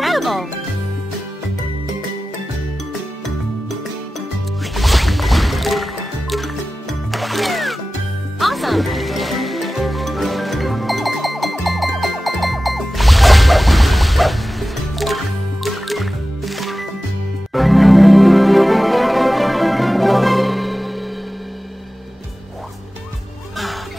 Incredible!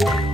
Bye.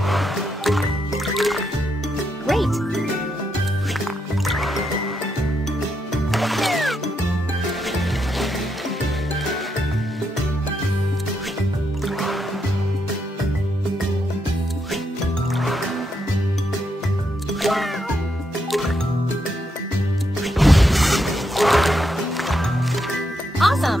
Awesome!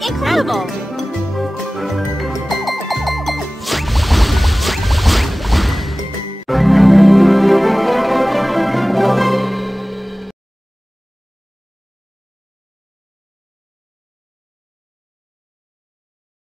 Incredible!